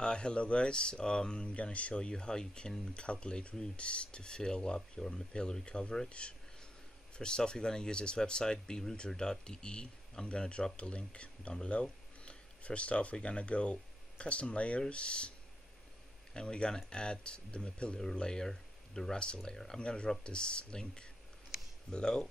Uh, hello guys, um, I'm gonna show you how you can calculate routes to fill up your mapillary coverage. First off, you're gonna use this website brouter.de. I'm gonna drop the link down below. First off, we're gonna go custom layers and we're gonna add the mapillary layer, the raster layer. I'm gonna drop this link below.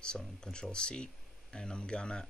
So I'm control C and I'm gonna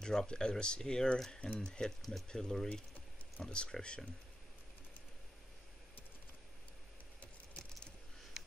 drop the address here and hit mapillary on description.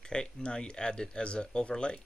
Okay, now you add it as an overlay.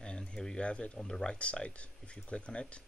And here you have it on the right side. If you click on it,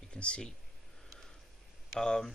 you can see um,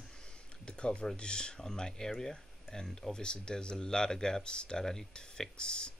the coverage on my area. And obviously there's a lot of gaps that I need to fix.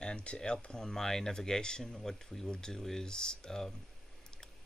And to help on my navigation, what we will do is um,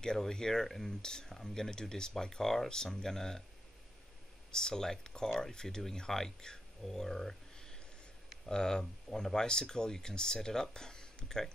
get over here and I'm gonna do this by car. So I'm gonna select car. If you're doing hike or uh, on a bicycle you can set it up okay?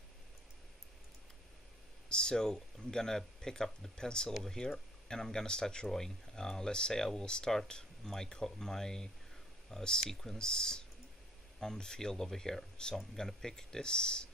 So I'm gonna pick up the pencil over here and I'm gonna start drawing. Uh, let's say I will start my my uh, sequence on the field over here. So I'm gonna pick this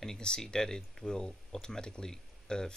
and you can see that it will automatically uh,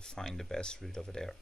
find the best route over there.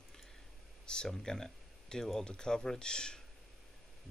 So I'm gonna do all the coverage,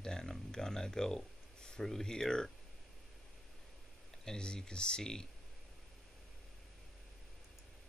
then I'm gonna go through here, and as you can see,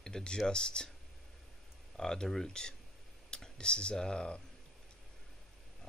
it adjusts uh, the route. This is a,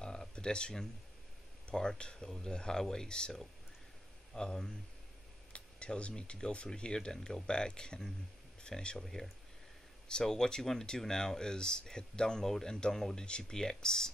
a, pedestrian part of the highway, so um, tells me to go through here, then go back and finish over here. So what you want to do now is hit download and download the GPX.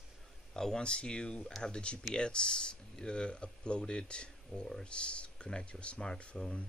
Uh, once you have the GPX uh, uploaded or connect your smartphone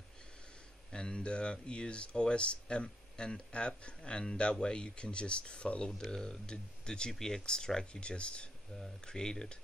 and uh, use OSM and app and that way you can just follow the, the, the GPX track you just uh, created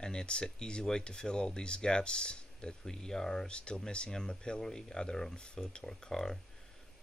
and it's an easy way to fill all these gaps that we are still missing on Mapillary either on foot or car.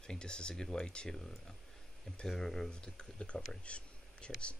I think this is a good way to improve the, the coverage. Cheers.